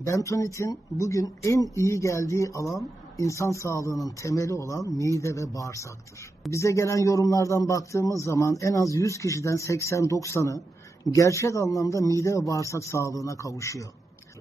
Bentonitin bugün en iyi geldiği alan insan sağlığının temeli olan mide ve bağırsaktır. Bize gelen yorumlardan baktığımız zaman en az 100 kişiden 80-90'ı gerçek anlamda mide ve bağırsak sağlığına kavuşuyor.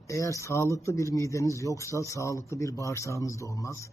Eğer sağlıklı bir mideniz yoksa sağlıklı bir bağırsağınız da olmaz.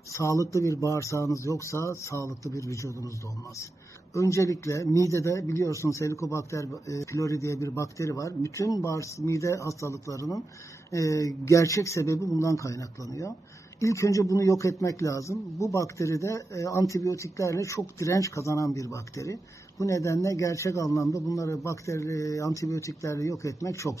Sağlıklı bir bağırsağınız yoksa sağlıklı bir vücudunuz da olmaz. Öncelikle midede biliyorsunuz Helicobacter e, pylori diye bir bakteri var. Bütün bağırs mide hastalıklarının e, gerçek sebebi bundan kaynaklanıyor. İlk önce bunu yok etmek lazım. Bu bakteri de e, antibiyotiklerle çok direnç kazanan bir bakteri. Bu nedenle gerçek anlamda bunları bakteri antibiyotiklerle yok etmek çok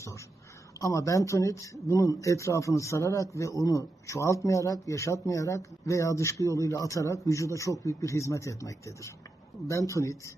zor. Ama bentonit bunun etrafını sararak ve onu çoğaltmayarak, yaşatmayarak veya dışkı yoluyla atarak vücuda çok büyük bir hizmet etmektedir. Bentonit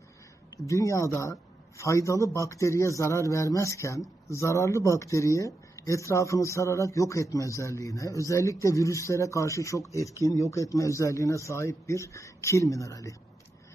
dünyada faydalı bakteriye zarar vermezken zararlı bakteriye etrafını sararak yok etme özelliğine, özellikle virüslere karşı çok etkin yok etme özelliğine sahip bir kil minerali.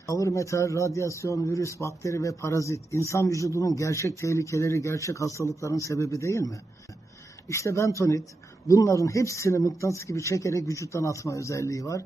Ağır metal, radyasyon, virüs, bakteri ve parazit insan vücudunun gerçek tehlikeleri, gerçek hastalıkların sebebi değil mi? İşte bentonit bunların hepsini mıknatıs gibi çekerek vücuttan atma özelliği var.